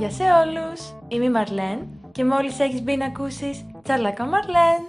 Γεια σε όλους! Είμαι η Μαρλέν και μόλις έχεις μπει να ακούσεις Τσαρλακό Μαρλέν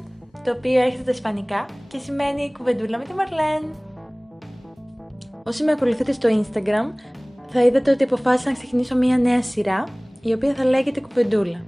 το οποίο έρχεται τα ισπανικά και σημαίνει κουβεντούλα με τη Μαρλέν. Όσοι με ακολουθείτε στο Instagram θα είδατε ότι αποφάσισα να ξεκινήσω μια νέα σειρά η οποία θα λέγεται κουβεντούλα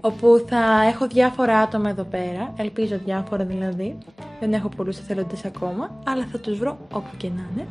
όπου θα έχω διάφορα άτομα εδώ πέρα, ελπίζω διάφορα δηλαδή, δεν έχω πολλούς εθελοντές ακόμα, αλλά θα τους βρω όπου και να είναι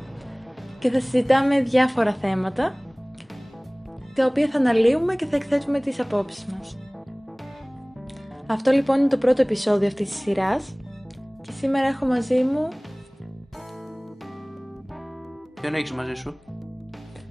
και θα συζητάμε διάφορα θέματα τα οποία θα αναλύουμε και θα εκθέτουμε τις απόψεις μας. Αυτό λοιπόν είναι το πρώτο επεισόδιο αυτής της σειράς και σήμερα έχω μαζί μου... Ποιον έχεις μαζί σου;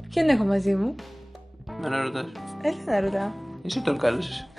Ποιον έχω μαζί μου; Με να ρωτάς. Έλα να ρωτάω. Εσύ τον κάλεσες.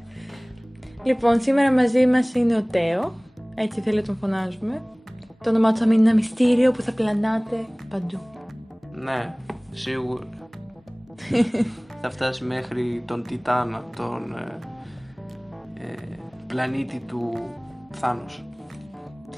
λοιπόν, σήμερα μαζί μας είναι ο Τέο, έτσι θέλει να τον φωνάζουμε. Το όνομά του θα μείνει ένα μυστήριο που θα πλανάτε παντού. Ναι, σίγουρα. Θα φτάσει μέχρι τον Τιτάνα, τον ε, ε, πλανήτη του Θάνος.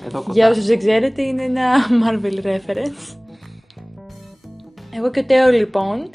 Εδώ κοντά. Για όσους δεν ξέρετε, είναι ένα Marvel reference. Εγώ και ο Τέο λοιπόν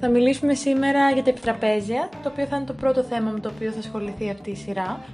θα μιλήσουμε σήμερα για τα επιτραπέζια, το οποίο θα είναι το πρώτο θέμα με το οποίο θα ασχοληθεί αυτή η σειρά.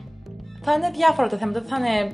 Θα είναι διάφορα τα θέματα, δεν θα είναι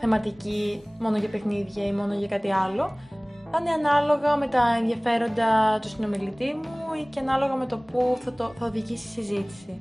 θεματική μόνο για παιχνίδια ή μόνο για κάτι άλλο. Θα είναι ανάλογα με τα ενδιαφέροντα του συνομιλητή μου ή και ανάλογα με το που θα, το, θα οδηγήσει η συζήτηση.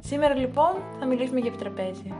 Σήμερα λοιπόν θα μιλήσουμε για επιτραπέζια.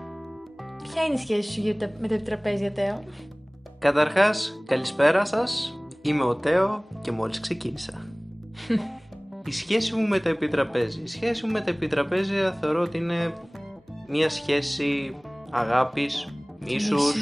Ποια είναι η σχέση σου για τα- με τα επιτραπέζια, Τέο; Καταρχάς, καλησπέρα σας. Είμαι ο Τέο και μόλις ξεκίνησα. η σχέση μου με τα επιτραπέζια. Η σχέση μου με τα επιτραπέζια θεωρώ ότι είναι μια σχέση αγάπης, μίσους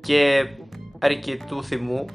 και αρκετού θυμού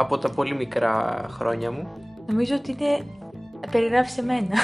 από τα πολύ μικρά χρόνια μου. Νομίζω ότι είναι... περιγράφεις σε μένα.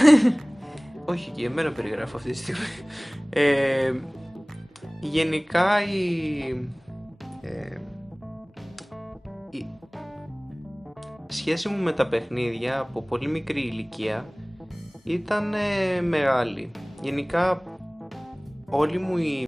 Όχι και εμένα περιγράφω αυτή τη στιγμή. Ε, γενικά η, ε, η σχέση μου με τα παιχνίδια από πολύ μικρή ηλικία ήταν ε, μεγάλη. Γενικά όλοι μου οι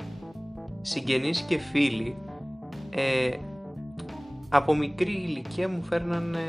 συγγενείς και φίλοι ε, από μικρή ηλικία μου φέρνανε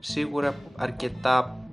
σίγουρα αρκετά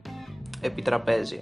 επιτραπέζια.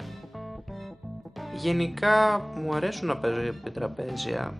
Γενικά μου αρέσουν να παίζω επιτραπέζια.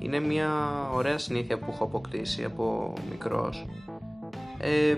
Είναι μια ωραία συνήθεια που έχω αποκτήσει από μικρός. Ε,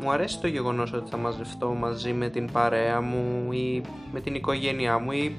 μου αρέσει το γεγονός ότι θα μαζευτώ μαζί με την παρέα μου ή με την οικογένειά μου ή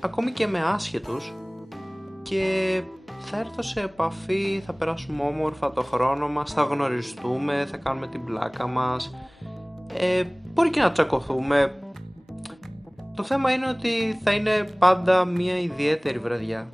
ακόμη και με άσχετους και θα έρθω σε επαφή, θα περάσουμε όμορφα το χρόνο μας, θα γνωριστούμε, θα κάνουμε την πλάκα μας ε, μπορεί και να τσακωθούμε το θέμα είναι ότι θα είναι πάντα μια ιδιαίτερη βραδιά.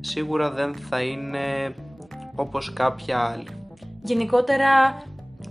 Σίγουρα δεν θα είναι όπως κάποια άλλη. Γενικότερα,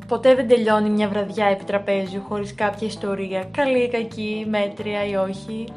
ποτέ δεν τελειώνει μια βραδιά επιτραπέζιου χωρίς κάποια ιστορία, καλή ή κακή, μέτρια ή όχι.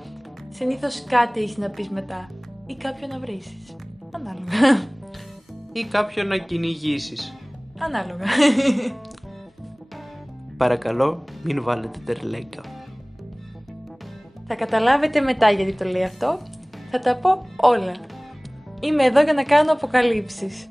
Συνήθως κάτι έχεις να πεις μετά ή κάποιον να βρίσεις. Ανάλογα. Ή κάποιον να κυνηγήσεις. Ανάλογα. Παρακαλώ μην βάλετε τερλέγκα. Θα καταλάβετε μετά γιατί το λέει αυτό. Θα τα πω όλα. Είμαι εδώ για να κάνω αποκαλύψεις.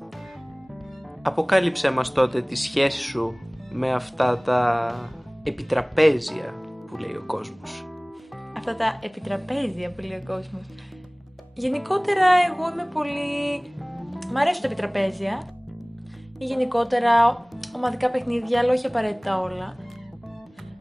Αποκάλυψε μας τότε τη σχέση σου με αυτά τα επιτραπέζια που λέει ο κόσμος. αυτά τα επιτραπέζια που λέει ο κόσμος. Γενικότερα εγώ είμαι πολύ... Μ' αρέσουν τα επιτραπέζια. Ή γενικότερα ομαδικά παιχνίδια, αλλά όχι απαραίτητα όλα.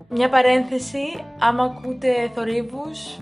Μια παρένθεση, άμα ακούτε θορύβους,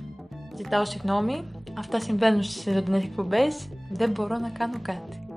ζητάω συγγνώμη. Αυτά συμβαίνουν στις ζωντανές εκπομπές. Δεν μπορώ να κάνω κάτι.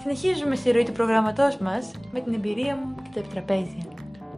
Συνεχίζουμε στη ροή του προγραμματός μας με την εμπειρία μου και τα επιτραπέζια.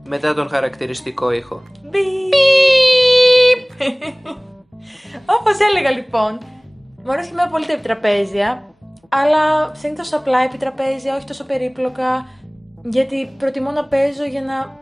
Μετά τον χαρακτηριστικό ήχο. Μπιπ! Όπως έλεγα λοιπόν, μου αρέσει και εμένα πολύ τα επιτραπέζια, αλλά συνήθως απλά επιτραπέζια, όχι τόσο περίπλοκα, γιατί προτιμώ να παίζω για να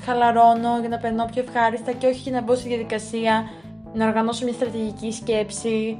χαλαρώνω, για να περνώ πιο ευχάριστα και όχι για να μπω στη διαδικασία να οργανώσω μια στρατηγική σκέψη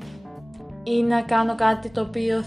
ή να κάνω κάτι το οποίο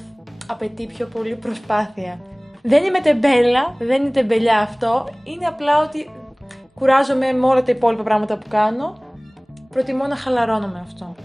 απαιτεί πιο πολύ προσπάθεια. Δεν είμαι τεμπέλα, δεν είναι τεμπελιά αυτό, είναι απλά ότι κουράζομαι με όλα τα υπόλοιπα πράγματα που κάνω. Προτιμώ να χαλαρώνω με αυτό.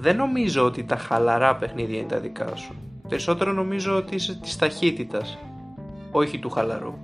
Δεν νομίζω ότι τα χαλαρά παιχνίδια είναι τα δικά σου. Περισσότερο νομίζω ότι είσαι της ταχύτητας, όχι του χαλαρού.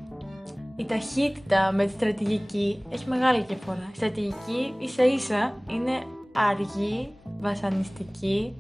η ταχύτητα με τη στρατηγική έχει μεγάλη διαφορά. Η στρατηγική ίσα ίσα είναι αργή, βασανιστική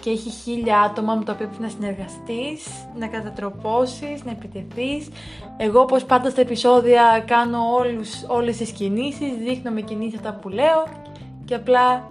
και έχει χίλια άτομα με τα οποία πρέπει να συνεργαστείς, να κατατροπώσεις, να επιτεθείς. Εγώ όπως πάντα στα επεισόδια κάνω όλους, όλες τις κινήσεις, δείχνω με κινήσεις αυτά που λέω και απλά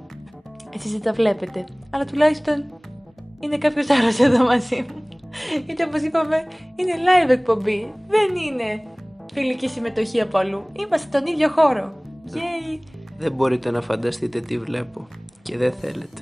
εσείς δεν τα βλέπετε. Αλλά τουλάχιστον είναι κάποιος άλλος εδώ μαζί μου. Γιατί όπως είπαμε είναι live εκπομπή, δεν είναι φιλική συμμετοχή από αλλού. Είμαστε στον ίδιο χώρο. Yay! Δεν μπορείτε να φανταστείτε τι βλέπω και δεν θέλετε.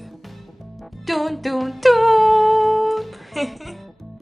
Τουν, τουν, τουν.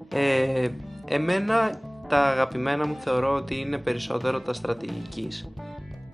Ε, εμένα τα αγαπημένα μου θεωρώ ότι είναι περισσότερο τα στρατηγικής.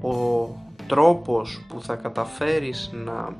Ο τρόπος που θα καταφέρεις να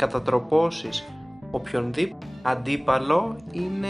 κατατροπώσεις οποιονδήποτε αντίπαλο είναι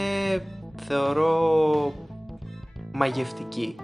θεωρώ μαγευτική.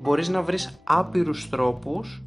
Μπορείς να βρεις άπειρους τρόπους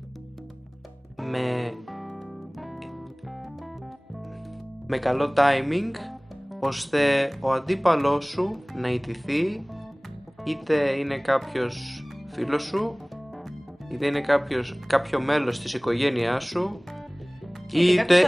με με καλό timing ώστε ο αντίπαλός σου να ιτηθεί είτε είναι κάποιος φίλος σου είτε είναι κάποιος, κάποιο μέλος της οικογένειάς σου Είτε,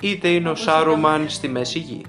είτε είναι ο Σάρουμαν στη μέση γη.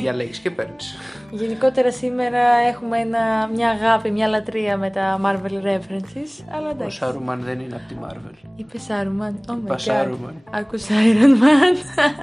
Διαλέγεις και παίρνεις. Γενικότερα σήμερα έχουμε ένα, μια αγάπη, μια λατρεία με τα Marvel references, αλλά Ο εντάξει. Σάρουμαν δεν είναι από τη Marvel. Είπε Σάρουμαν. Oh my Είπα god. Σάρουμαν. Άκουσα Iron Man. Δεν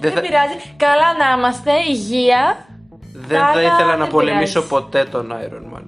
Δεν θα, πειράζει. Καλά να είμαστε, υγεία. δεν θα αλλά ήθελα να δεν πολεμήσω πειράζει. ποτέ τον Iron Man.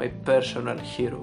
My personal hero.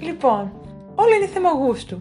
Λοιπόν, όλα είναι θέμα γούστου.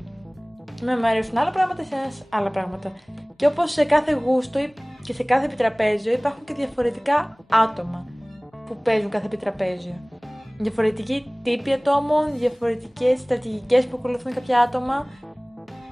Με μου αρέσουν άλλα πράγματα, σε ένας άλλα πράγματα. Και όπως σε κάθε γούστο ή- και σε κάθε επιτραπέζιο υπάρχουν και διαφορετικά άτομα που παίζουν κάθε επιτραπέζιο. Διαφορετικοί τύποι ατόμων, διαφορετικές στρατηγικές που ακολουθούν κάποια άτομα.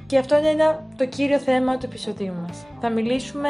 Και αυτό είναι ένα, το κύριο θέμα του επεισοδίου μας. Θα μιλήσουμε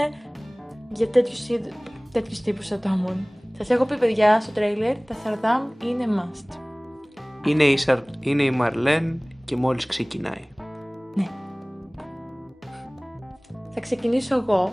για τέτοιους, είδ- τέτοιους τύπους ατόμων. Σας έχω πει παιδιά στο τρέιλερ, τα Σαρδάμ είναι must. Είναι η, Σαρ... είναι η Μαρλέν και μόλις ξεκινάει. Ναι. Θα ξεκινήσω εγώ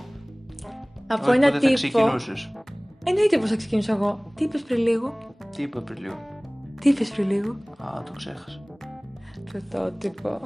από Όχι, ένα πότε θα τύπο. ξεκινούσες. Εννοείται πως θα ξεκινήσω εγώ. Τι είπες πριν λίγο; Τι είπε πριν λίγο; Τι είπες πριν λίγο; Α, το ξέχασα. Πρωτότυπο.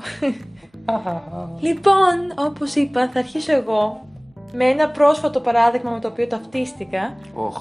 λοιπόν, όπως είπα, θα αρχίσω εγώ με ένα πρόσφατο παράδειγμα με το οποίο ταυτίστηκα, Όχ.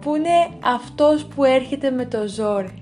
που είναι αυτός που έρχεται με το ζόρι.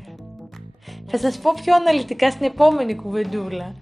Θα σας πω πιο αναλυτικά στην επόμενη κουβεντούλα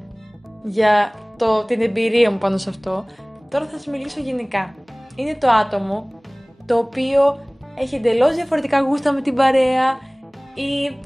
για το, την εμπειρία μου πάνω σε αυτό. Τώρα θα σας μιλήσω γενικά. Είναι το άτομο το οποίο έχει εντελώς διαφορετικά γούστα με την παρέα ή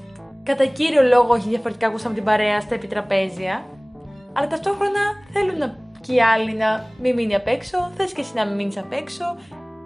κατά κύριο λόγο έχει διαφορετικά γούστα με την παρέα στα επιτραπέζια αλλά ταυτόχρονα θέλουν να, και οι άλλοι να μην μείνει απ' έξω, θες και εσύ να μην μείνεις απ' έξω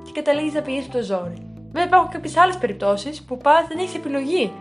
και καταλήγεις να πηγαίνεις το ζόρι. Βέβαια υπάρχουν κάποιες άλλες περιπτώσεις που πας δεν έχεις επιλογή.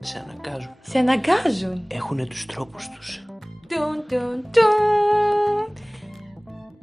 Σε αναγκάζουν. Σε αναγκάζουν. Έχουνε τους τρόπους τους. Τουν, τουν, τουν.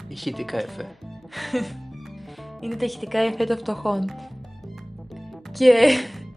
Ηχητικά εφέ. Είναι τα ηχητικά εφέ των φτωχών. Και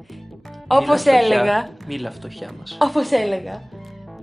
Μίλα όπως φτωχιά. έλεγα, Μίλα φτωχιά μας. όπως έλεγα,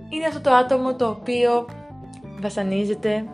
είναι αυτό το άτομο το οποίο βασανίζεται,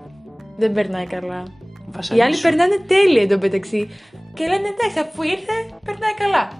δεν περνάει καλά. Οι άλλοι Βασανίσου. περνάνε τέλεια εντωμεταξύ και λένε εντάξει αφού ήρθε περνάει καλά.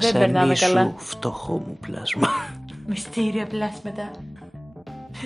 Δεν περνάμε Βασανίσου καλά. φτωχό μου πλάσμα. Μυστήρια πλάσματα.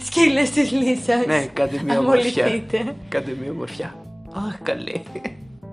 Σκύλες της Λίσας. ναι, κάντε μια ομορφιά. Αμολυθείτε. Κάντε μια ομορφιά. Αχ, καλή.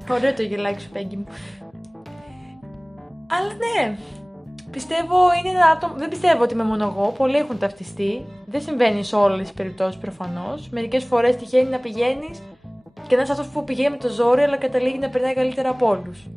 Ωραίο το γελάκι σου, Πέγγι μου. Αλλά ναι, πιστεύω είναι ένα άτομο. Δεν πιστεύω ότι είμαι μόνο εγώ. Πολλοί έχουν ταυτιστεί. Δεν συμβαίνει σε όλες τις περιπτώσεις προφανώς. Μερικές φορές τυχαίνει να πηγαίνεις και να είσαι αυτός που πηγαίνει με το ζόρι, αλλά καταλήγει να περνάει καλύτερα από όλους.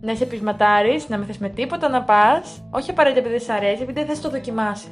Να είσαι πεισματάρης, να μην θες με τίποτα να πας, όχι απαραίτητα επειδή δεν σ' αρέσει, επειδή δεν θες το δοκιμάσεις.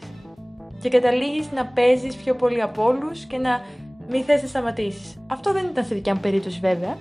Και καταλήγεις να παίζεις πιο πολύ από όλους και να μην θες να σταματήσεις. Αυτό δεν ήταν στη δικιά μου περίπτωση βέβαια.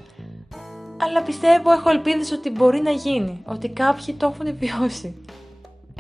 Αλλά πιστεύω, έχω ελπίδες ότι μπορεί να γίνει. Ότι κάποιοι το έχουν βιώσει.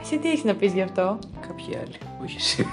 Εσύ τι έχεις να πεις γι' αυτό; Κάποιοι άλλοι, όχι εσύ.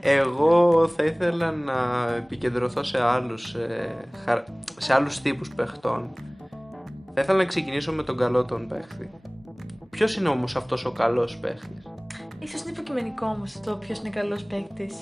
Εγώ θα ήθελα να επικεντρωθώ σε άλλους, ε, χαρ- σε άλλους τύπους παιχτών. Θα ήθελα να ξεκινήσω με τον καλό τον παίχτη. Ποιος είναι όμως αυτός ο καλός παίχτης; Ίσως είναι υποκειμενικό όμως το ποιος είναι καλός παίκτης.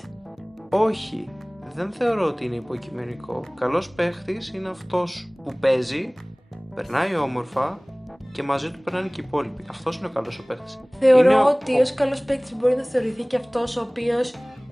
Όχι, δεν θεωρώ ότι είναι υποκειμενικό. Καλός παίχτης είναι αυτός που παίζει, περνάει όμορφα και μαζί του περνάνε και οι υπόλοιποι. Αυτό είναι ο καλό ο παίκτη. Θεωρώ Είναι ο- ότι ω καλό παίκτη μπορεί να θεωρηθεί και αυτό ο οποίο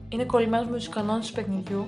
είναι κολλημένο με του κανόνε του παιχνιδιού.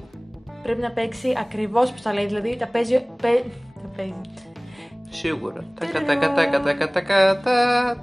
Πρέπει να παίξει ακριβώ όπω τα λέει. Δηλαδή τα παίζει. Παι... Τα παίζει. Σίγουρα. Τακα τακα τακα τακα τακα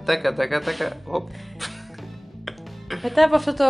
τακα τακα τακα. Οπ. Μετά από αυτό το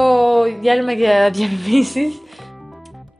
διάλειμμα για διαφημίσει,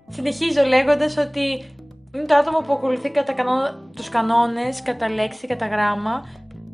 συνεχίζω λέγοντας ότι είναι το άτομο που ακολουθεί κατά κανόνα, τους κανόνες, κατά λέξη, κατά γράμμα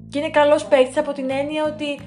και είναι καλός παίκτης από την έννοια ότι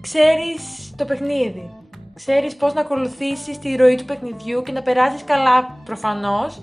ξέρεις το παιχνίδι. Ξέρεις πώς να ακολουθήσεις τη ροή του παιχνιδιού και να περάσεις καλά προφανώς,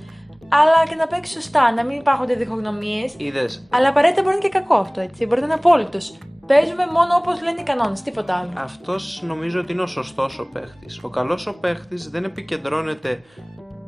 αλλά και να παίξεις σωστά, να μην υπάρχονται διχογνωμίες. Είδες. Αλλά απαραίτητα μπορεί να είναι και κακό αυτό, έτσι. Μπορεί να είναι απόλυτος. Παίζουμε μόνο όπως λένε οι κανόνες, τίποτα άλλο. Αυτός νομίζω ότι είναι ο σωστός ο παίχτης. Ο καλός ο παίχτης δεν επικεντρώνεται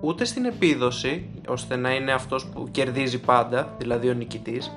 ούτε στην επίδοση, ώστε να είναι αυτός που κερδίζει πάντα, δηλαδή ο νικητής.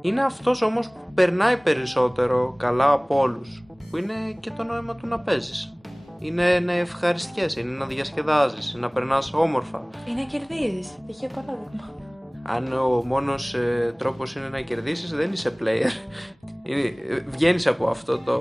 Είναι αυτός όμως που περνάει περισσότερο καλά από όλους. Που είναι και το νόημα του να παίζεις. Είναι να ευχαριστιέσαι, είναι να διασκεδάζεις, να περνάς όμορφα. Είναι να κερδίζεις. Τυχαίο παράδειγμα. Αν ο μόνος ε, τρόπος είναι να κερδίσεις, δεν είσαι player. Είναι, ε, βγαίνεις από αυτό το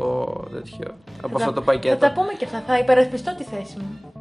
τέτοιο, από Θα αυτό τα- το πακέτο. Θα τα πούμε και αυτά. Θα υπερασπιστώ τη θέση μου.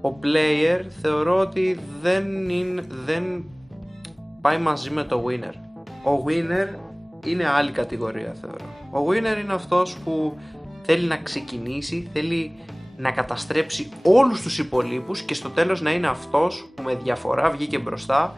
Ο player θεωρώ ότι δεν, είναι, δεν πάει μαζί με το winner. Ο winner είναι άλλη κατηγορία θεωρώ. Ο winner είναι αυτός που θέλει να ξεκινήσει, θέλει να καταστρέψει όλους τους υπολείπους και στο τέλος να είναι αυτός που με διαφορά βγήκε μπροστά,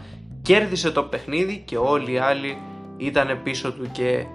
κέρδισε το παιχνίδι και όλοι οι άλλοι ήταν πίσω του και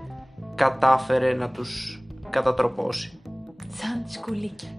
κατάφερε να τους κατατροπώσει. Σαν σκουλίκια.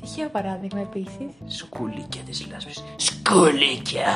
Τυχαίο παράδειγμα επίσης. Σκουλίκια της λάσπης. Σκουλίκια!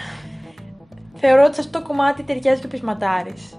Θεωρώ ότι σε αυτό το κομμάτι ταιριάζει και ο πεισματάρης.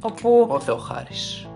Όπου Ο Θεοχάρης.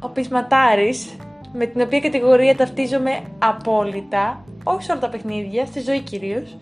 ο πεισματάρης, με την οποία κατηγορία ταυτίζομαι απόλυτα, όχι σε όλα τα παιχνίδια, στη ζωή κυρίως,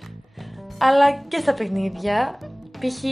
αλλά και στα παιχνίδια. Π.χ.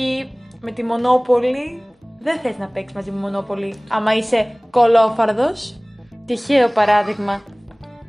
με τη Μονόπολη, δεν θες να παίξεις μαζί με Μονόπολη άμα είσαι κολόφαρδος. Τυχαίο παράδειγμα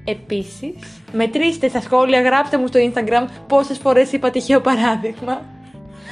επίσης. Μετρήστε στα σχόλια, γράψτε μου στο Instagram πόσες φορές είπα τυχαίο παράδειγμα.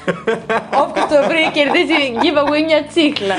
Όποιος το βρει κερδίζει giveaway μια τσίκλα.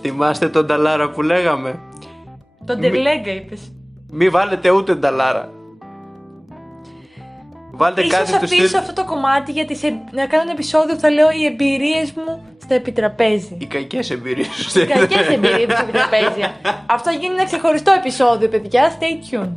Θυμάστε τον Νταλάρα που λέγαμε; Τον Τερλέγκα είπες. Μη βάλετε ούτε Νταλάρα. Βάλτε Ίσως κάτι του αφήσω στυλ. αυτό το κομμάτι γιατί σε, να κάνω ένα επεισόδιο που θα λέω οι εμπειρίες μου στα επιτραπέζι. Οι κακές εμπειρίες. Οι κακές εμπειρίες μου στα επιτραπέζια. Αυτό θα γίνει ένα ξεχωριστό επεισόδιο, παιδιά. Stay tuned.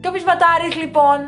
Και ο Πεισματάρης, λοιπόν,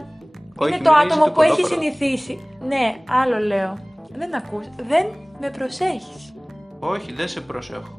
Όχι, είναι το μην άτομο ρίξετε που έχει κολόφαρο. συνηθίσει. Ναι, άλλο λέω. Δεν ακούς. Δεν με προσέχεις. Όχι, δεν σε προσέχω.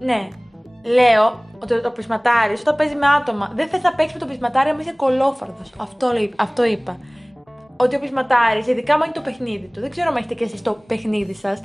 Ναι. Λέω ότι το πεισματάρι όταν παίζει με άτομα δεν θες να παίξεις με το πεισματάρι αν είσαι κολόφαρδος. Αυτό, λέει- αυτό είπα. Ότι ο πεισματάρι, ειδικά αν είναι το παιχνίδι του, δεν ξέρω αν έχετε και εσείς το παιχνίδι σας,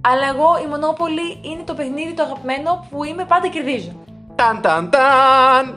αλλά εγώ η Μονόπολη είναι το παιχνίδι το αγαπημένο που είμαι πάντα κερδίζω. Ταν ταν ταν!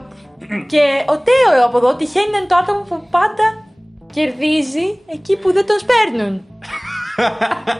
Και ο Τέο από εδώ τυχαίνει να είναι το άτομο που πάντα κερδίζει εκεί που δεν τον σπέρνουν.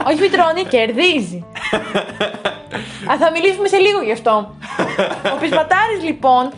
Όχι μη τρώνει, κερδίζει. Α, θα μιλήσουμε σε λίγο γι' αυτό. Ο Πεισματάρης λοιπόν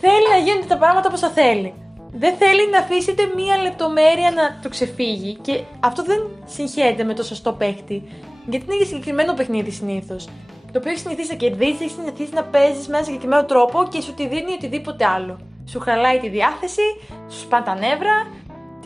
θέλει να γίνονται τα πράγματα όπως θα θέλει. Δεν θέλει να αφήσετε μία λεπτομέρεια να το ξεφύγει και αυτό δεν συγχαίρεται με το σωστό παίχτη. Γιατί είναι για συγκεκριμένο παιχνίδι συνήθως. Το οποίο έχει συνηθίσει να κερδίζει, έχει συνηθίσει να παίζει με ένα συγκεκριμένο τρόπο και σου τη δίνει οτιδήποτε άλλο. Σου χαλάει τη διάθεση, σου σπάνε τα νεύρα.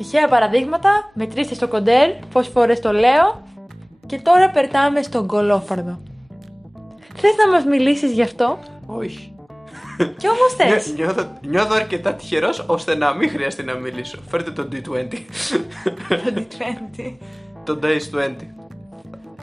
Τυχαία παραδείγματα, μετρήστε στο κοντέρ, πόσες φορές το λέω. Και τώρα περνάμε στον κολόφαρδο. Θες να μας μιλήσεις γι' αυτό; Όχι. και όμως θες. Νιώ- Νιώθω, νιώθω αρκετά τυχερός ώστε να μην χρειαστεί να μιλήσω. Φέρτε τον D20. Το D20. τον Days 20.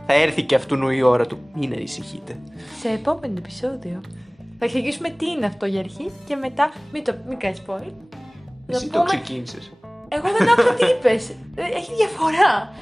Θα έρθει και αυτού η ώρα του. Μην ανησυχείτε. Σε επόμενο επεισόδιο θα εξηγήσουμε τι είναι αυτό για αρχή και μετά μην, το, μην κάνεις spoil. Θα Εσύ το πούμε- ξεκίνησες. Εγώ δεν άκουσα τι είπες. Ε, Έχει διαφορά.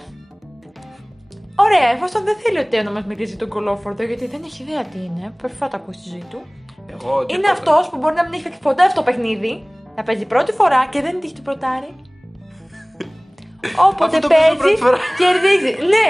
Ωραία, εφόσον δεν θέλει ο Τέο να μας μιλήσει για τον κολόφορδο γιατί δεν έχει ιδέα τι είναι, πρέπει να το ακούσει στη ζωή του. Εγώ Είναι τίποτα. αυτός που μπορεί να μην έχει παίξει ποτέ αυτό το παιχνίδι, να παίζει πρώτη φορά και δεν τύχει του πρωτάρι. Όποτε Αυτό το παίζει παίζει, πρώτη φορά. κερδίζει. Ναι,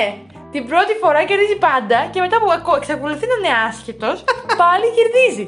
την πρώτη φορά κερδίζει πάντα και μετά που ακο- εξακολουθεί να είναι άσχετος, πάλι κερδίζει.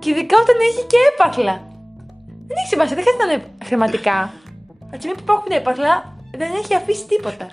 Και ειδικά όταν έχει και έπαθλα. Δεν έχει σημασία, δεν χρειάζεται να είναι χρηματικά. Από τη στιγμή που υπάρχουν έπαθλα, δεν έχει αφήσει τίποτα.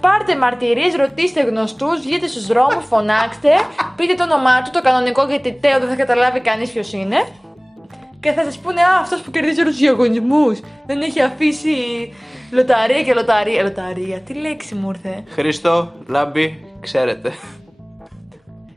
Πάρτε μαρτυρίες, ρωτήστε γνωστούς, βγείτε στους δρόμους, φωνάξτε, πείτε το όνομά του, το κανονικό γιατί τέο δεν θα καταλάβει κανείς ποιος είναι. Και θα σας πούνε, Α, αυτός που κερδίζει όλους τους διαγωνισμούς. Δεν έχει αφήσει λοταρία και λοταρία. Λοταρία, τι λέξη μου ήρθε. Χρήστο, Λάμπη, ξέρετε.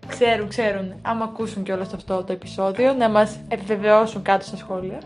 Ξέρουν, ξέρουν. Άμα ακούσουν κιόλας αυτό το επεισόδιο, να μας επιβεβαιώσουν κάτω στα σχόλια.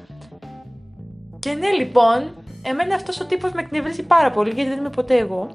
Και ναι, λοιπόν, εμένα αυτός ο τύπος με εκνευρίζει πάρα πολύ γιατί δεν είμαι ποτέ εγώ.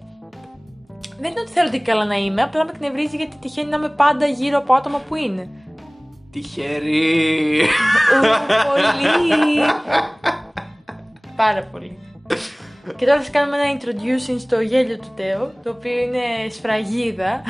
Δεν είναι ότι θέλω ότι καλά να είμαι, απλά με εκνευρίζει γιατί τυχαίνει να είμαι πάντα γύρω από άτομα που είναι. Τυχερή. Ου, πολύ. πάρα πολύ. Και τώρα θα κάνουμε ένα introducing στο γέλιο του Τέο, το οποίο είναι σφραγίδα.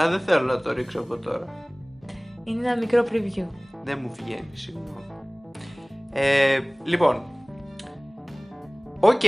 Α, δεν θέλω να το ρίξω από τώρα. Είναι ένα μικρό preview. Δεν μου βγαίνει, συγγνώμη. Ε, λοιπόν, οκ,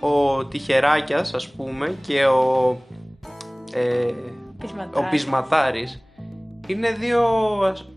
ο Τυχεράκιας ας πούμε και ο, ε, Πεισματάρης. ο Πεισματάρης είναι δύο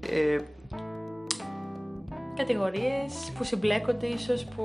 ε, Κατηγορίες που συμπλέκονται ίσως που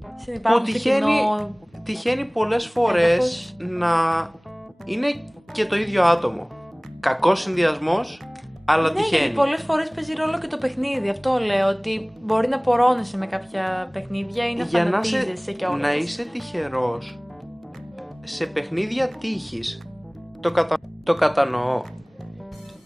που συνυπάρχουν στο τυχαίνει, κοινό. τυχαίνει πολλές φορές Έδαφος. να είναι και το ίδιο άτομο. Κακός συνδυασμός, αλλά Ναι, τυχαίνει. γιατί πολλές φορές παίζει ρόλο και το παιχνίδι. Αυτό λέω, ότι μπορεί να πορώνεσαι με κάποια παιχνίδια ή να Για να, φανατίζεσαι είσαι, κιόλας. να είσαι τυχερός σε παιχνίδια τύχης το, κατα... το κατανοώ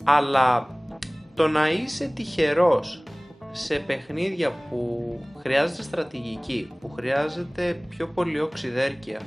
αλλά το να είσαι τυχερός σε παιχνίδια που χρειάζεται στρατηγική που χρειάζεται πιο πολύ οξυδέρκεια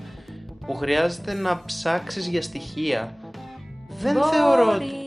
που χρειάζεται να ψάξεις για στοιχεία δεν θεωρώ, ότι, Boring.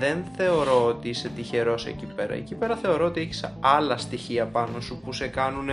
Δεν θεωρώ ότι είσαι τυχερός εκεί πέρα. Εκεί πέρα θεωρώ ότι έχεις άλλα στοιχεία πάνω σου που σε κάνουν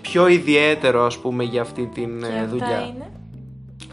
πιο ιδιαίτερο ας πούμε για αυτή την Και ε, αυτά δουλειά. είναι.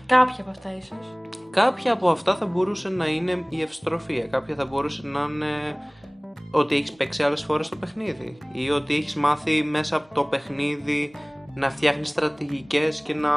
Κάποια από αυτά ίσως. Κάποια από αυτά θα μπορούσε να είναι η ευστροφία, κάποια θα μπορούσε να είναι ότι έχεις παίξει άλλες φορές το παιχνίδι ή ότι έχεις μάθει μέσα από το παιχνίδι να φτιάχνεις στρατηγικές και να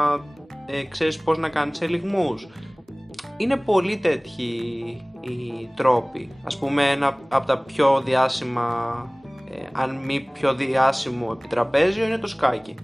ε, ξέρεις πώς να κάνεις ελιγμούς. Είναι πολύ τέτοιοι οι τρόποι. Ας πούμε ένα από τα πιο διάσημα, ε, αν μη πιο διάσημο επιτραπέζιο είναι το σκάκι.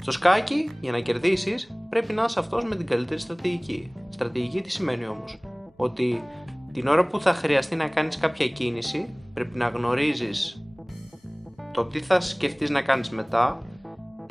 Στο σκάκι, για να κερδίσεις, πρέπει να είσαι αυτός με την καλύτερη στρατηγική. Στρατηγική τι σημαίνει όμως; Ότι την ώρα που θα χρειαστεί να κάνεις κάποια κίνηση, πρέπει να γνωρίζεις το τι θα σκεφτείς να κάνεις μετά,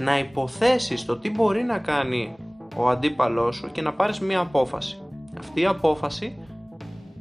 να υποθέσεις το τι μπορεί να κάνει ο αντίπαλός σου και να πάρεις μία απόφαση. Αυτή η απόφαση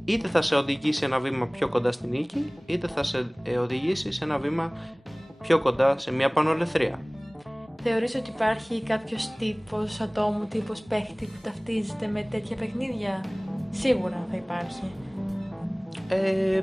είτε θα σε οδηγήσει ένα βήμα πιο κοντά στην νίκη, είτε θα σε ε, οδηγήσει σε ένα βήμα πιο κοντά σε μια πανολεθρία. Θεωρείς ότι υπάρχει κάποιος τύπος ατόμου, τύπος παίχτη που ταυτίζεται με τέτοια παιχνίδια; Σίγουρα θα υπάρχει. Ε,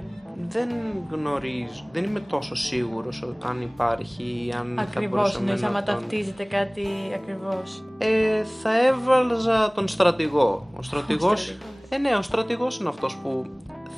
δεν γνωρίζω, δεν είμαι τόσο σίγουρος ο- αν υπάρχει ή αν θα Ακριβώς, μπορούσαμε εννοείς να άμα τον... ταυτίζεται κάτι ακριβώς. Ε, θα έβαλζα τον στρατηγό. Ο στρατηγός... στρατηγός. Ε, ναι, ο στρατηγός είναι αυτός που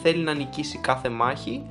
θέλει να νικήσει κάθε μάχη,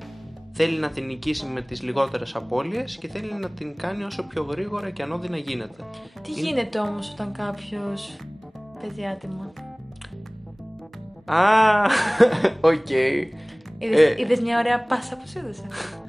θέλει να την νικήσει με τις λιγότερες απώλειες και θέλει να την κάνει όσο πιο γρήγορα και ανώδυνα γίνεται. Τι Είναι- γίνεται όμως όταν κάποιος παίζει άτιμα; Α, οκ. Είδες, Ε. είδες μια ωραία πάσα που σου έδωσα.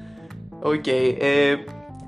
Οκ. ε,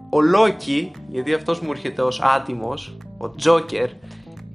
ο Λόκι, γιατί αυτός μου έρχεται ως άτιμος, ο Τζόκερ,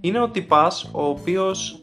είναι ο τυπάς ο οποίος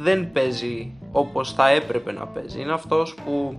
δεν παίζει όπως θα έπρεπε να παίζει. Είναι αυτός που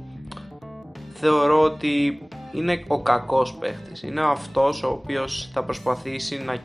θεωρώ ότι είναι ο κακός παίχτης. Είναι αυτός ο οποίος θα προσπαθήσει να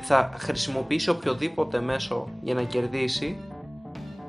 θα χρησιμοποιήσει οποιοδήποτε μέσο για να κερδίσει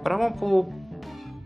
πράγμα που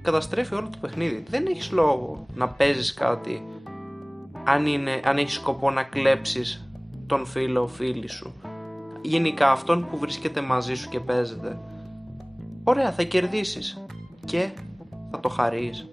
καταστρέφει όλο το παιχνίδι. Δεν έχεις λόγο να παίζεις κάτι αν, είναι, αν έχεις σκοπό να κλέψεις τον φίλο φίλη σου. Γενικά αυτόν που βρίσκεται μαζί σου και παίζεται. Ωραία, θα κερδίσεις και θα το χαρείς.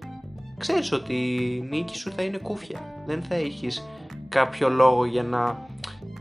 Ξέρεις ότι η νίκη σου θα είναι κούφια. Δεν θα έχεις κάποιο λόγο για να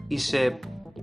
είσαι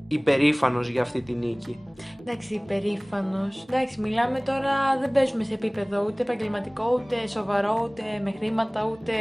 υπερήφανος για αυτή τη νίκη. Εντάξει, υπερήφανος. Εντάξει, μιλάμε τώρα, δεν παίζουμε σε επίπεδο ούτε επαγγελματικό, ούτε σοβαρό, ούτε με χρήματα, ούτε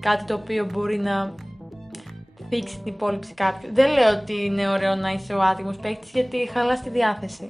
κάτι το οποίο μπορεί να θίξει την υπόλοιψη κάποιου. Δεν λέω ότι είναι ωραίο να είσαι ο άτιμος παίκτης γιατί χαλάς τη διάθεση.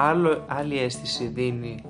Άλλο, άλλη αίσθηση δίνει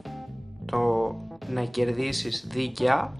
το να κερδίσεις δίκαια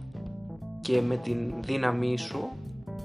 και με την δύναμή σου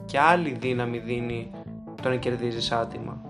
και άλλη δύναμη δίνει το να κερδίζεις άτιμα.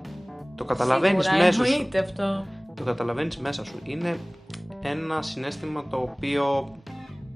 Το καταλαβαίνεις Σίγουρα, μέσα σου. εννοείται αυτό. Το καταλαβαίνεις μέσα σου. Είναι ένα συνέστημα το οποίο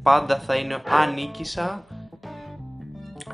πάντα θα είναι ανίκησα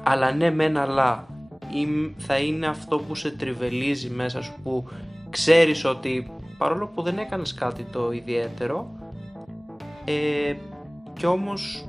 αλλά ναι μεν αλλά ή θα είναι αυτό που σε τριβελίζει μέσα σου που ξέρεις ότι παρόλο που δεν έκανες κάτι το ιδιαίτερο ε, κι όμως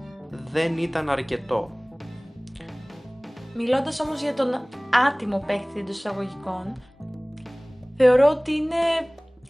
δεν ήταν αρκετό. Μιλώντας όμως για τον άτιμο παίχτη των εισαγωγικών, θεωρώ ότι είναι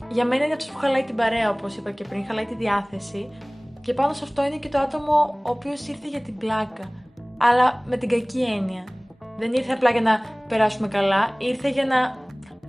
για μένα είναι αυτός που χαλάει την παρέα, όπως είπα και πριν, χαλάει τη διάθεση και πάνω σε αυτό είναι και το άτομο ο οποίος ήρθε για την πλάκα, αλλά με την κακή έννοια. Δεν ήρθε απλά για να περάσουμε καλά, ήρθε για να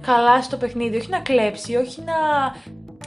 χαλάσει το παιχνίδι, όχι να κλέψει, όχι να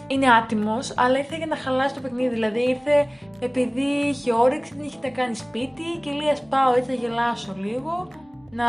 είναι άτιμος, αλλά ήρθε για να χαλάσει το παιχνίδι. Δηλαδή ήρθε επειδή είχε όρεξη, δεν είχε να κάνει σπίτι και λέει Α πάω έτσι να γελάσω λίγο, να,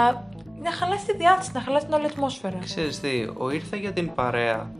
να χαλάσει τη διάθεση, να χαλάσει την όλη ατμόσφαιρα. Ξέρεις τι, ο ήρθε για την παρέα.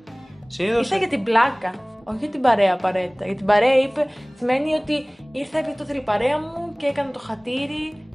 Συνήθως... Ήρθα για την πλάκα. Όχι για την παρέα απαραίτητα. Για την παρέα είπε, σημαίνει ότι ήρθα επειδή το θέλει η παρέα μου και έκανα το χατήρι.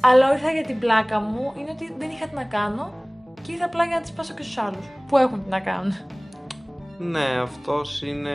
Αλλά ήρθα για την πλάκα μου είναι ότι δεν είχα τι να κάνω και ήρθα απλά για να τις πάσω και στους άλλους που έχουν τι να κάνουν. Ναι, αυτός είναι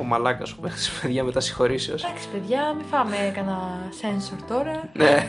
ο μαλάκας που παίχνει παιδιά με τα συγχωρήσεως. Εντάξει, παιδιά, μην φάμε κανένα sensor τώρα. Ναι.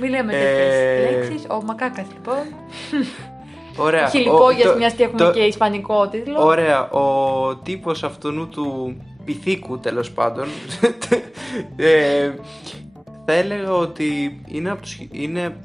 Μην λέμε τέτοιες λέξεις. Ο μακάκας λοιπόν. Ωραία. Χιλιπόγια, μιας και έχουμε το... και ισπανικό τίτλο. Ωραία. Ο τύπος αυτού του πυθίκου τέλος πάντων. ε, θα έλεγα ότι είναι, από τους, είναι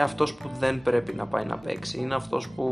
αυτός που δεν πρέπει να πάει να παίξει. Είναι αυτός που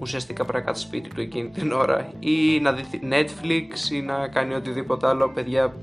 ουσιαστικά πρέπει να κάτσει σπίτι του εκείνη την ώρα. Ή να δει Netflix ή να κάνει οτιδήποτε άλλο. Παιδιά,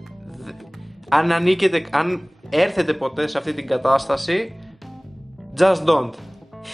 αν ανήκετε, αν έρθετε ποτέ σε αυτή την κατάσταση, just don't.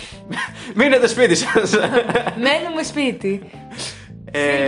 Μείνετε σπίτι σας. Μένουμε σπίτι. Ε,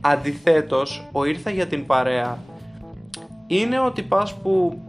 αντιθέτως, ο ήρθα για την παρέα είναι ότι πας που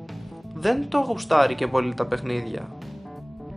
δεν το γουστάρει και πολύ τα παιχνίδια.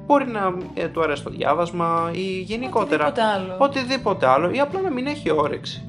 Μπορεί να ε, του αρέσει το διάβασμα ή γενικότερα οτιδήποτε άλλο. οτιδήποτε άλλο ή απλά να μην έχει όρεξη.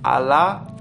Αλλά,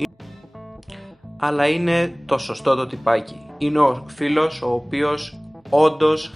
αλλά είναι το σωστό το τυπάκι. Είναι ο φίλος ο οποίος όντως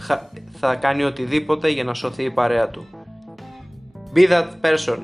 θα κάνει οτιδήποτε για να σωθεί η παρέα του. Be that person.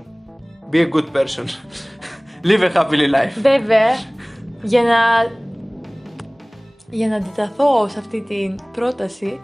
Be a good person. Live a happy life. Βέβαια, για να, για να αντιταθώ σε αυτή την πρόταση,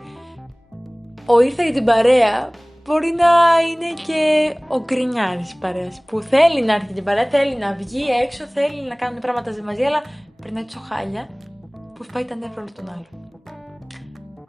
ο ήρθα για την παρέα μπορεί να είναι και ο γκρινιάρης παρέας που θέλει να έρθει την παρέα, θέλει να βγει έξω, θέλει να κάνουν πράγματα μαζί, αλλά περνάει τόσο χάλια που σπάει τα νεύρα όλων των άλλων.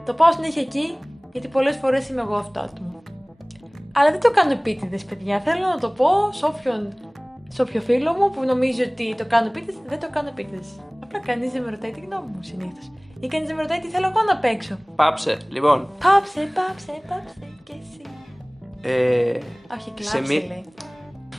Το πάω συνέχεια εκεί, γιατί πολλές φορές είμαι εγώ αυτός άτομο. Αλλά δεν το κάνω επίτηδες, παιδιά. Θέλω να το πω σε όποιον, σε όποιο φίλο μου που νομίζει ότι το κάνω επίτηδες, δεν το κάνω επίτηδες. Απλά κανείς δεν με ρωτάει τη γνώμη μου συνήθως. Ή κανείς δεν με ρωτάει τι θέλω εγώ να παίξω. Πάψε, λοιπόν. Πάψε, πάψε, πάψε και εσύ. Ε, Όχι, κλάψε, σε λέει.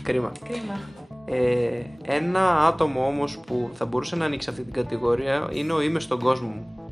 Κρίμα. Κρίμα. Ε, ένα άτομο όμως που θα μπορούσε να ανοίξει αυτή την κατηγορία είναι ο είμαι στον κόσμο μου.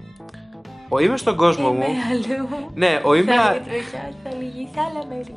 Ο είμαι στον κόσμο Είμαι μου. αλλού. Ναι, ο είμαι. Θα τροχιά, θα λυγεί σε άλλα μέρη.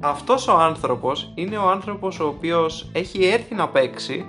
Αυτός ο άνθρωπος είναι ο άνθρωπος ο οποίος έχει έρθει να παίξει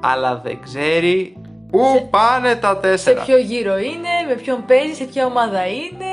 αλλά δεν ξέρει πού Σε- πάνε τα Σε τέσσερα. ποιο γύρο είναι, με ποιον παίζεις, σε ποια ομάδα είναι,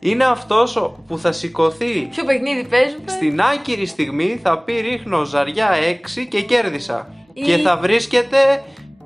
Είναι αυτός ο- που θα σηκωθεί ποιο παιχνίδι παίζουμε; στην άκυρη στιγμή θα πει ρίχνω ζαριά 6 και κέρδισα. Ή- Και θα βρίσκεται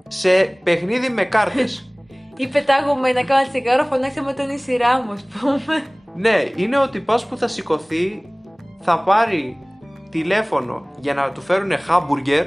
σε παιχνίδι με κάρτες. Ή πετάγουμε να κάνω τσιγάρο, φωνάξτε με τον η σειρά μου, ας πούμε. ναι, είναι ο τυπάς που θα σηκωθεί, θα πάρει τηλέφωνο για να του φέρουν χάμπουργκερ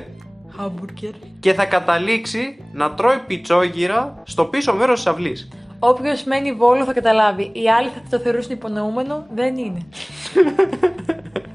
Χάμπουργκερ. και θα καταλήξει να τρώει πιτσόγυρα στο πίσω μέρος της αυλής. Όποιος μένει βόλο θα καταλάβει. Οι άλλοι θα το θεωρούσαν υπονοούμενο. Δεν είναι.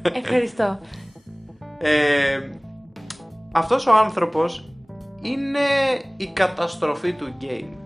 Ευχαριστώ. Ε, αυτός ο άνθρωπος είναι η καταστροφή του game.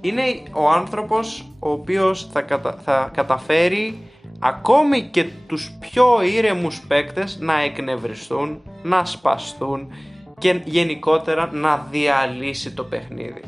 Είναι ο άνθρωπος ο οποίος θα, κατα- θα καταφέρει ακόμη και τους πιο ήρεμους παίκτες να εκνευριστούν, να σπαστούν και γενικότερα να διαλύσει το παιχνίδι.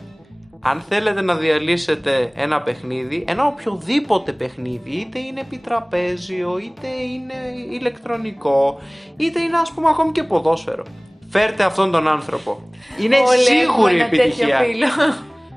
Αν θέλετε να διαλύσετε ένα παιχνίδι, ένα οποιοδήποτε παιχνίδι, είτε είναι επιτραπέζιο, είτε είναι ηλεκτρονικό, είτε είναι ας πούμε ακόμη και ποδόσφαιρο. Φέρτε αυτόν τον άνθρωπο. Είναι Όλοι έχουμε σίγουρη ένα τέτοιο επιτυχία. φίλο.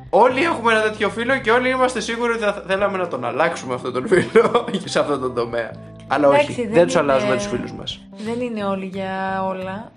Όλοι έχουμε ένα τέτοιο φίλο και όλοι είμαστε σίγουροι ότι θα θέλαμε να τον αλλάξουμε αυτόν τον φίλο σε αυτόν τον τομέα. Αλλά Εντάξει, όχι, δεν δεν, τους είναι- αλλάζουμε τους φίλους μας. Δεν είναι όλοι για όλα.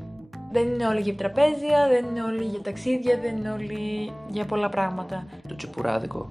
Δεν είναι όλοι για τραπέζια, δεν είναι όλοι για ταξίδια, δεν είναι όλοι για πολλά πράγματα. Το τσιπουράδικο.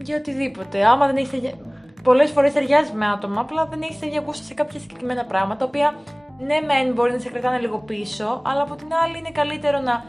Για οτιδήποτε. Άμα δεν έχεις. Πολλές φορές ταιριάζει με άτομα, απλά δεν έχεις τέτοια γούστα σε κάποια συγκεκριμένα πράγματα, τα οποία ναι, μεν μπορεί να σε κρατάνε λίγο πίσω, αλλά από την άλλη είναι καλύτερο να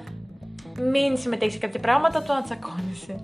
μην συμμετέχεις σε κάποια πράγματα το να τσακώνεσαι.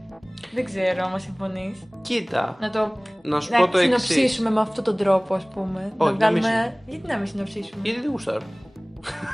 Δεν ξέρω αν συμφωνείς. Κοίτα. Να το Να σου να πω το εξής. συνοψίσουμε με αυτόν τον τρόπο, ας πούμε. Όχι, να να μην βγάλουμε. Γιατί να μην συνοψίσουμε; Γιατί δεν γουστάρω.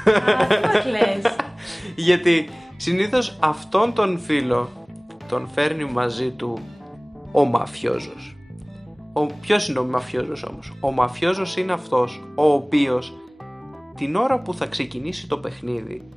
Α, τι μας λες. Γιατί συνήθως αυτόν τον φίλο τον φέρνει μαζί του ο μαφιόζος. Ο, ποιος είναι ο μαφιόζος όμως; Ο μαφιόζος είναι αυτός ο οποίος την ώρα που θα ξεκινήσει το παιχνίδι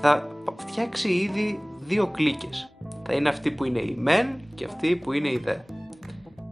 θα φτιάξει ήδη δύο κλίκες. Θα είναι αυτή που είναι η μεν και αυτή που είναι η δε.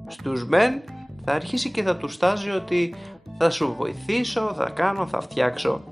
Στους μεν θα αρχίσει και θα του στάζει ότι θα σου βοηθήσω, θα κάνω, θα φτιάξω.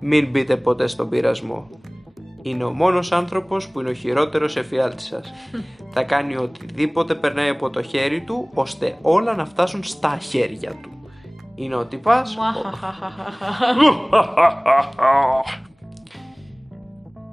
Μην μπείτε ποτέ στον πειρασμό. Είναι ο μόνος άνθρωπος που είναι ο χειρότερος εφιάλτης σας. θα κάνει οτιδήποτε περνάει από το χέρι του, ώστε όλα να φτάσουν στα χέρια του. Είναι ο τυπάς...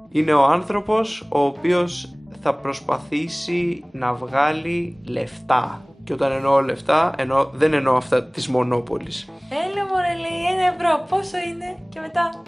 είναι ο άνθρωπος ο οποίος θα προσπαθήσει να βγάλει λεφτά. Και όταν εννοώ λεφτά, εννοώ, δεν εννοώ αυτά της μονόπολης. Έλα μωρέλη, ένα ευρώ, πόσο είναι και μετά.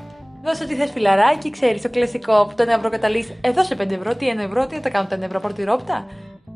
Δώσε ό,τι θες φιλαράκι, ξέρεις, το κλασικό που το ένα ευρώ καταλήγεις. Ε, δώσε πέντε ευρώ, τι ένα ευρώ, τι να τα κάνω τα ένα ευρώ, πάρω τη ρόπτα.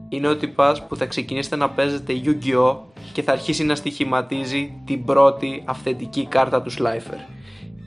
Είναι ο τυπάς που θα ξεκινήσετε να παίζετε Yu-Gi-Oh! και θα αρχίσει να στοιχηματίζει την πρώτη αυθεντική κάρτα του Slifer.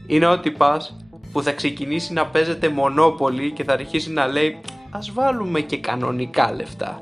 Είναι ο τυπάς που θα ξεκινήσει να παίζετε Monopoly και θα αρχίσει να λέει ας βάλουμε και κανονικά λεφτά.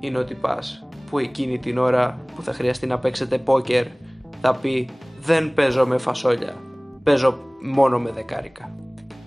Είναι ο τυπάς που εκείνη την ώρα που θα χρειαστεί να παίξετε πόκερ θα πει δεν παίζω με φασόλια, παίζω μόνο με δεκάρικα.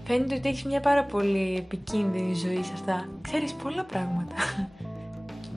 Φαίνεται ότι έχεις μια πάρα πολύ επικίνδυνη ζωή σε αυτά. Ξέρεις πολλά πράγματα.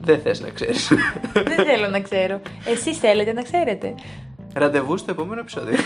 Δεν θες να ξέρεις. Δεν θέλω να ξέρω. Εσείς θέλετε να ξέρετε. Ραντεβού στο επόμενο επεισόδιο.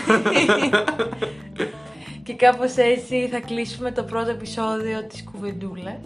Και κάπως έτσι θα κλείσουμε το πρώτο επεισόδιο της Κουβεντούλας.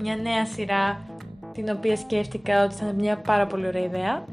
Μια νέα σειρά την οποία σκέφτηκα ότι θα είναι μια πάρα πολύ ωραία ιδέα.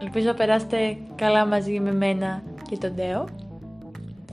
Ελπίζω να περάσετε καλά μαζί με μένα και τον Ντέο.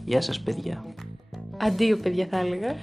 Γεια σας παιδιά. Αντίο παιδιά θα έλεγα.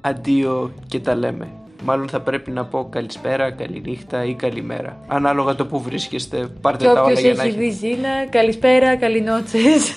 Αντίο και τα λέμε. Μάλλον θα πρέπει να πω καλησπέρα, καληνύχτα ή καλημέρα. Ανάλογα το που βρίσκεστε, πάρτε Και τα όλα όποιος για να έχει έχει. δει Ζήνα, καλησπέρα, καληνότσες.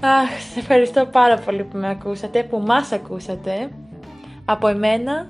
Αχ, σε ευχαριστώ πάρα πολύ που με ακούσατε, που μας ακούσατε. Από εμένα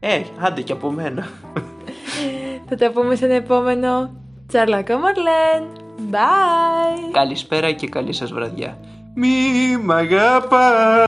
Ε, άντε και από μένα. θα τα πούμε σε ένα επόμενο Τσαρλακό Μαρλέν. Bye! Καλησπέρα και καλή σας βραδιά. Μη μ' αγαπάς.